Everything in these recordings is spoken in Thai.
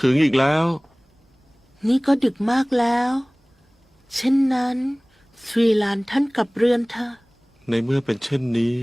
ถึงอีกแล้ว นี่ก็ดึกมากแล้ว เช่นนั้นสรีลานท่านกลับเรือนเถอะ ในเมื่อเป็นเช่นนี้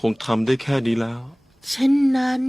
คงทำได้แค่นี้แล้ว เช่นนั้น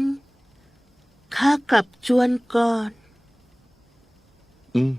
ข้ากลับจวนก่อน อืม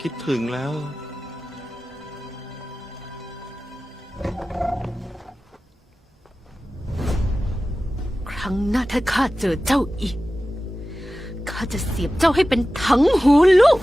คิดถึงแล้ว ครั้งหน้าถ้าข้าเจอเจ้าอีก ข้าจะเสียบเจ้าให้เป็นถังหูลูก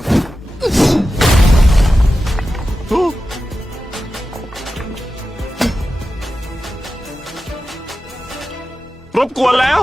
รบกวนแล้ว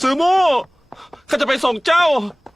สือมูข้าจะไปส่งเจ้า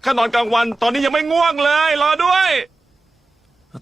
ข้านอนกลางวัน ตอนนี้ยังไม่ง่วงเลย รอด้วย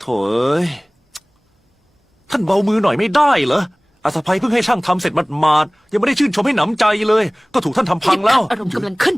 โถ่เอ้ยท่านเบามือหน่อยไม่ได้เหรออาสภัยเพิ่งให้ช่างทำเสร็จหมาดๆยังไม่ได้ชื่นชมให้หนำใจเลย ก็ถูกท่านทำพังแล้ว อารมณ์กำลังขึ้น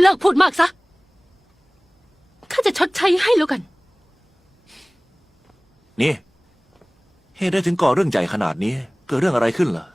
เลิกพูดมากซะ ข้าจะชดใช้ให้แล้วกัน นี่เหตุได้ถึงก่อเรื่องใหญ่ขนาดนี้ เกิดเรื่องอะไรขึ้นล่ะ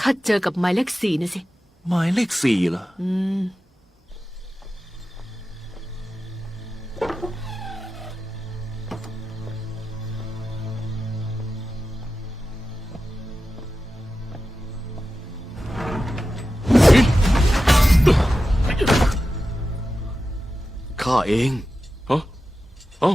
ข้าเจอกับหมายเลขสี่นะสิ หมายเลขสี่เหรออืม ข้าเอง ฮะเอ้า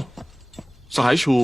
สหายชู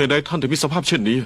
เหตุใดท่านถึงมีสภาพเช่นนี้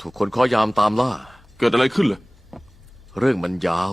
ถูกคนข้อยามตามล่า เกิดอะไรขึ้นเหรอเรื่องมันยาว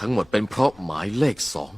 ทั้งหมดเป็นเพราะหมายเลขสอง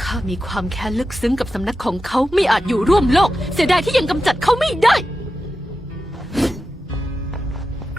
ข้ามีความแค้นลึกซึ้งกับสำนักของเขาไม่อาจอยู่ร่วมโลก เสียดายที่ยังกำจัดเขาไม่ได้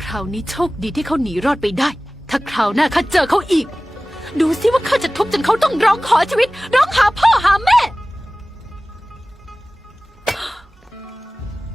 คราวนี้โชคดีที่เขาหนีรอดไปได้ ถ้าคราวหน้าข้าเจอเขาอีก ดูสิว่าข้าจะทุบจนเขาต้องร้องขอชีวิต ร้องหาพ่อหาแม่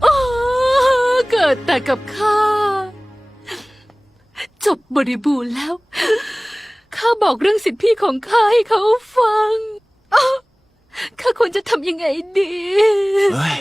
โอ้เกิดแต่กับข้า จบบริบูรณ์แล้ว ข้าบอกเรื่องสิทธิพี่ของข้าให้เขาฟังอ้าวข้าควรจะทำยังไงดีเฮ้ย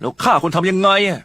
แล้วข้าคนทำยังไงอะ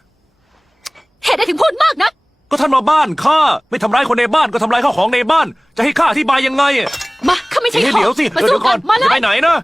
เหตุใดถึงพูดมากนะ ก็ท่านมาบ้านข้าไม่ทำร้ายคนในบ้านก็ทำลายข้าวของในบ้าน จะให้ข้าอธิบายยังไงอะมาข้าไม่ใช่เฮ้ยขอเดี๋ยวสิมาเดี๋ยวสู้เดี๋ยวก่กัอนนมาเลจะไปยไหนนะ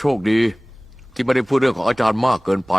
โชคดี ที่ไม่ได้พูดเรื่องของอาจารย์มากเกินไป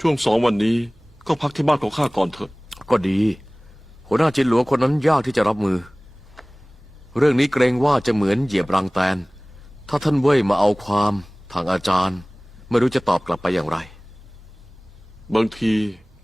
ช่วงสองวันนี้ก็พักที่บ้านของข้าก่อนเถอะ ก็ดี หัวหน้าจินหลวงคนนั้นยากที่จะรับมือ เรื่องนี้เกรงว่าจะเหมือนเหยียบรังแตน ถ้าท่านเว่ยมาเอาความทางอาจารย์ ไม่รู้จะตอบกลับไปอย่างไร บางที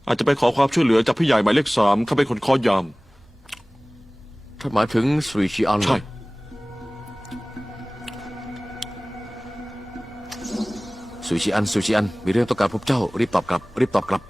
อาจจะไปขอความช่วยเหลือจากพี่ใหญ่หมายเลขสามข้าเป็นคนคอยาม ท่านหมายถึงสุริชิอันเหรอใช่ สุริชิอันสุริชิอัน มีเรื่องต้องการพบเจ้า รีบตอบกลับ รีบตอบกลับ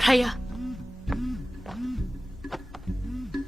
ใครอะ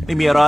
ไม่มีอะไร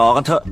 ต่อกันเถอะ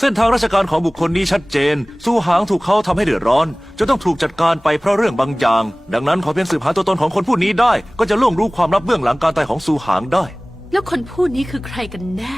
เส้นทางราชการของบุคคลนี้ชัดเจน สู้หางถูกเขาทำให้เดือดร้อนจนต้องถูกจัดการไปเพราะเรื่องบางอย่าง ดังนั้นขอเพียงสืบหาตัวตนของคนผู้นี้ได้ ก็จะล่วงรู้ความลับเบื้องหลังการตายของสูหางได้ แล้วคนพูดนี้คือใครกันแน่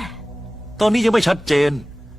ตอนนี้ยังไม่ชัดเจน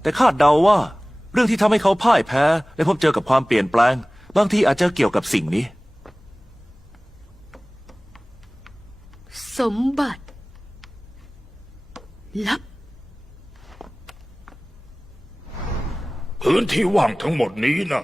แต่คาดเดาว่า เรื่องที่ทำให้เขาพ่ายแพ้ และพบเจอกับความเปลี่ยนแปลง บางทีอาจจะเกี่ยวกับสิ่งนี้ สมบัติ ลับ พื้นที่ว่างทั้งหมดนี้นะ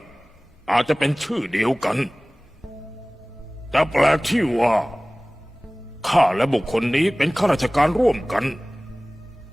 อาจจะเป็นชื่อเดียวกัน แต่แปลกที่ว่าข้าและบุคคลนี้เป็นข้าราชการร่วมกัน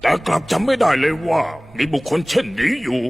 แต่กลับจำไม่ได้เลยว่ามีบุคคลเช่นนี้อยู่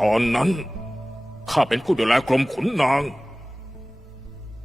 ตอนนั้นข้าเป็นผู้ดูแลกรมขุนนาง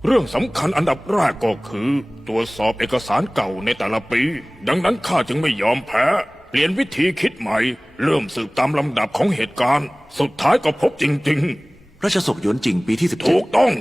เรื่องสำคัญอันดับแรกก็คือ ตรวจสอบเอกสารเก่าในแต่ละปี ดังนั้นข้าจึงไม่ยอมแพ้ เปลี่ยนวิธีคิดใหม่ เริ่มสืบตามลำดับของเหตุการณ์ สุดท้ายก็พบจริงๆรัชสกหยวนจิงปีที่สิบถูกต้อง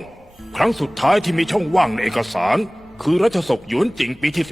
ครั้งสุดท้ายที่มีช่องว่างในเอกสาร คือรัชสกหยวนจิงปีที่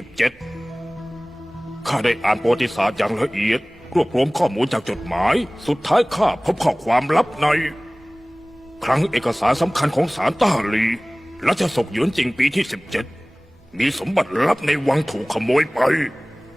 17 ข้าได้อ่านประวัติศาสตร์อย่างละเอียด รวบรวมข้อมูลจากจดหมาย สุดท้ายข้าพบข้อความลับใน ครั้งเอกสารสำคัญของสารต้าหลี รัชสกหยวนจิงปีที่ 17 มีสมบัติลับในวังถูกขโมยไป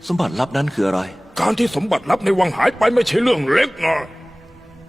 สมบัติลับนั้นคืออะไร การที่สมบัติลับในวังหายไปไม่ใช่เรื่องเล็กนะ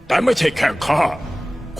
แต่ไม่ใช่แค่ข้า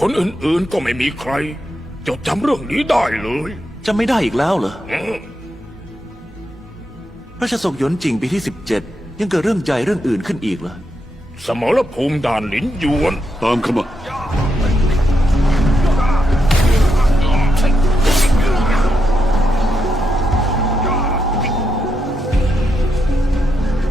คนอื่นๆก็ไม่มีใคร จดจำเรื่องนี้ได้เลยจะไม่ได้อีกแล้วเหรอรัชสกหยวนจิงปีที่สิบเจ็ดยังเกิดเรื่องใหญ่เรื่องอื่นขึ้นอีกเหรอ สมรภูมิด่านหลินหยวน ตามเข้ามา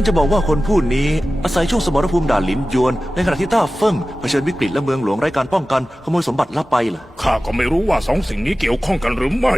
านจะบอกว่าคนผู้นี้อาศัยช่วงสมรภูมิด่านหลินยวน ในขณะที่ต้าเฟิ่งเผชิญวิกฤตและเมืองหลวงไร้การป้องกันขโมยสมบัติลับไปเหรอข้าก็ไม่รู้ว่าสองสิ่งนี้เกี่ยวข้องกันหรือไม่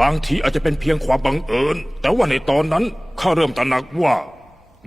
บางทีอาจจะเป็นเพียงความบังเอิญ แต่ว่าในตอนนั้นข้าเริ่มตระหนักว่า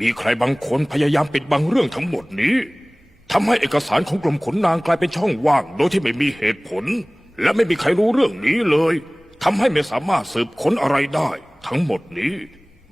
มีใครบางคนพยายามปิดบังเรื่องทั้งหมดนี้ทำให้เอกสารของกรมขนนางกลายเป็นช่องว่าง โดยที่ไม่มีเหตุผล และไม่มีใครรู้เรื่องนี้เลยทำให้ไม่สามารถสืบค้นอะไรได้ ทั้งหมดนี้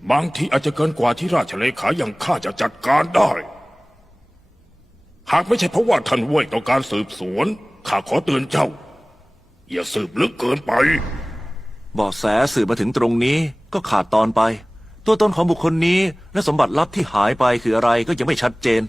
บางทีอาจจะเกินกว่าที่ราชเลขาอย่างข้าจะจัดการได้ หากไม่ใช่เพราะว่าท่านเว่ยต้องการสืบสวนข้าขอเตือนเจ้า อย่าสืบลึกเกินไปเบอกแสสื่อมาถึงตรงนี้ก็ขาดตอนไป ตัวตนของบุคคลนี้และสมบัติลับที่หายไปคืออะไรก็ยังไม่ชัดเจน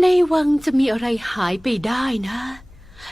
ในวังจะมีอะไรหายไปได้นะ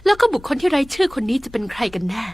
แล้วก็บุคคลที่ไร้ชื่อคนนี้จะเป็นใครกันแน่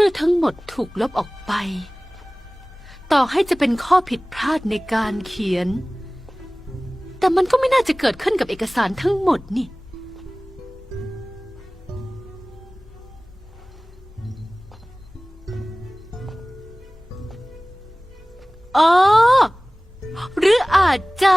ชื่อทั้งหมดถูกลบออกไป ต่อให้จะเป็นข้อผิดพลาดในการเขียน แต่มันก็ไม่น่าจะเกิดขึ้นกับเอกสารทั้งหมดนี่ อ๋อ หรืออาจจะ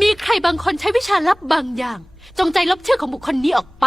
มีใครบางคนใช้วิชาลับบางอย่าง จงใจลบชื่อของบุคคลนี้ออกไป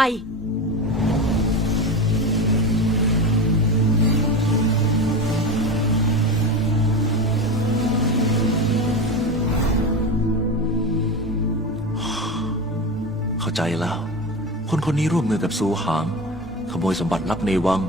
ใจแล้ว คนคนนี้ร่วมมือกับซูหาง ขโมยสมบัติลับในวัง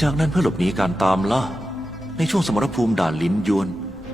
จากนั้นเพื่อหลบหนีการตามล่า ในช่วงสมรภูมิด่านลินยวน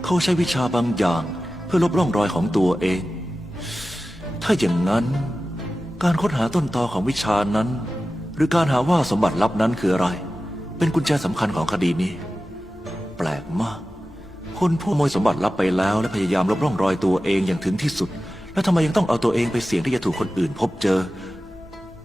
เขาใช้วิชาบางอย่าง เพื่อลบร่องรอยของตัวเอง ถ้าอย่างนั้น การค้นหาต้นตอของวิชานั้น หรือการหาว่าสมบัติลับนั้นคืออะไร เป็นกุญแจสำคัญของคดีนี้ แปลกมาก คนผู้ขโมยสมบัติลับไปแล้วและพยายามลบร่องรอยตัวเองอย่างถึงที่สุด แล้วทำไมยังต้องเอาตัวเองไปเสี่ยงที่จะถูกคนอื่นพบเจอ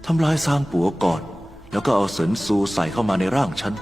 ทำลายซางปัวก่อน แล้วก็เอาเสินซูใส่เข้ามาในร่างฉัน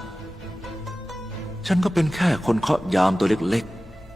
ฉันก็เป็นแค่คนเคาะยามตัวเล็ก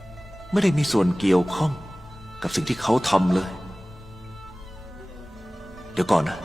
ๆ ไม่ได้มีส่วนเกี่ยวข้องกับสิ่งที่เขาทำเลย เดี๋ยวก่อนนะ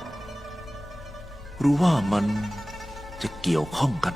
รู้ว่ามันจะเกี่ยวข้องกัน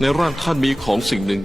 ในร่างท่านมีของสิ่งหนึ่ง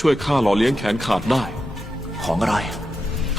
ช่วยข้าหล่อเลี้ยงแขนขาดได้ ของอะไร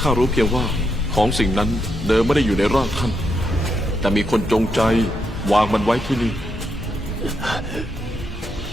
ข้ารู้เพียงว่า ของสิ่งนั้นเดิมไม่ได้อยู่ในร่างท่าน แต่มีคนจงใจวางมันไว้ที่นี่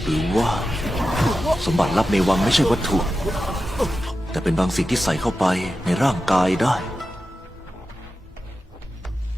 หรือว่า สมบัติลับในวังไม่ใช่วัตถุ แต่เป็นบางสิ่งที่ใส่เข้าไปในร่างกายได้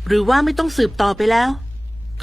หรือว่าไม่ต้องสืบต่อไปแล้ว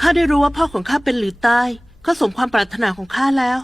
ข้าได้รู้ว่าพ่อของข้าเป็นหรือตาย ก็สมความปรารถนาของข้าแล้ว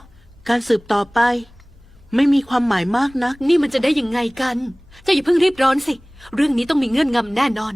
การสืบต่อไป ไม่มีความหมายมากนัก นี่มันจะได้ยังไงกัน เจ้าอย่าเพิ่งรีบร้อนสิ เรื่องนี้ต้องมีเงื่อนงำแน่นอน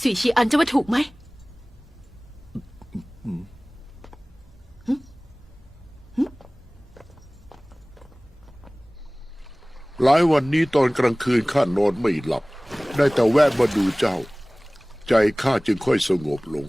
สีชีอันจะว่าถูกไหมหลายวันนี้ตอนกลางคืนข้านอนไม่หลับ ได้แต่แวะมาดูเจ้า ใจข้าจึงค่อยสงบลง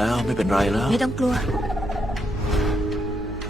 แล้วไม่เป็นไรแล้ว ไม่ต้องกลัว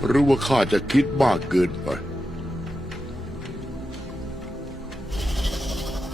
หรือว่าข้าจะคิดมากเกินไป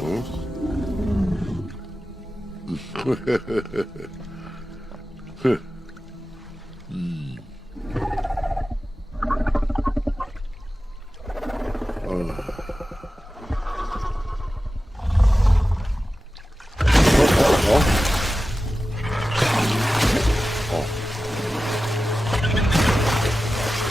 ฮ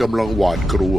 กำลังหวาดกลัว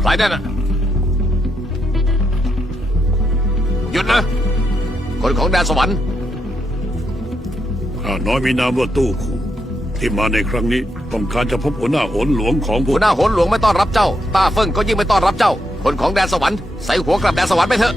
ใครนั่นน่ะหยุดนะ คนของแดนสวรรค์ น้อยมีนามว่าตู้คูที่มาในครั้งนี้ต้องการจะพบหัวหน้าโหนหลวงของพวหักวหน้าโหนหลวงไม่ต้อนรับเจ้า ต้าเฟิ่งก็ยิ่งไม่ต้อนรับเจ้า คนของแดนสวรรค์ใส่หัวกลับแดนสวรรค์ไปเถอะ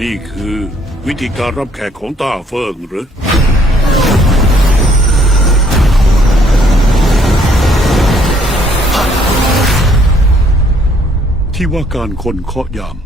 นี่คือวิธีการรับแขกของต้าเฟิงหรือ ที่ว่าการคนเคาะยาม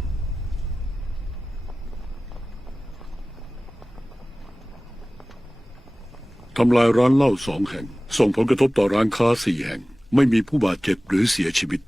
ทำลายร้านเหล้าสองแห่ง ส่งผลกระทบต่อร้านค้าสี่แห่ง ไม่มีผู้บาดเจ็บหรือเสียชีวิต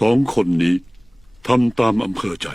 สองคนนี้ทำตามอำเภอใจ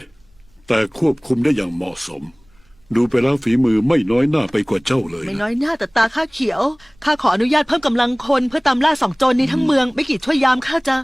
แต่ควบคุมได้อย่างเหมาะสม ดูไปแล้วฝีมือไม่น้อยหน้าไปกว่าเจ้าเลยไม่นะน้อยหน้าแต่ตาข้าเขียว ข้าขออนุญาตเพิ่มกำลังคนเพื่อตามล่าสองโจรนี้ทั้งเมือง ไม่กี่ช่วยยามข้าจะ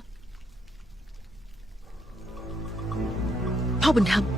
พ่อบุญธรรม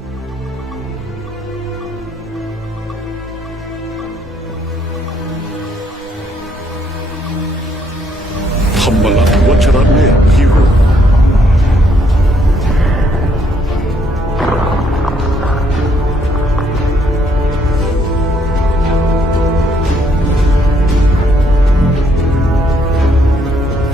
ธรรมลักษณ์วัชรเนตรฮีโร่